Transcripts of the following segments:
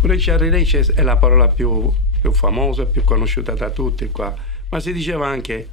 Curecciarirecce è la parola più, più famosa, più conosciuta da tutti qua, ma si diceva anche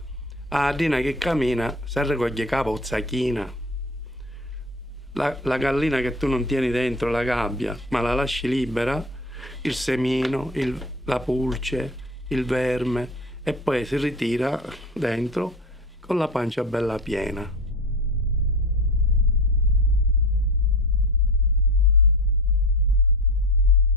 a Dina che cammina si raccoglie capo zacchina. La, la gallina che tu non tieni dentro la gabbia, ma la lasci libera, il semino, il, la pulce, il verme, e poi si ritira dentro con la pancia bella piena.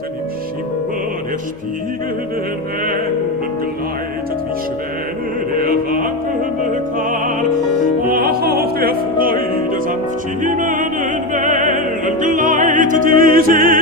Denn im Schimmer der Spiegel der Wellen gleitet wie Schwäne der wackelnde Kahl. Ach, auf der Freude sanft schimmernden Wellen gleitet die Seele.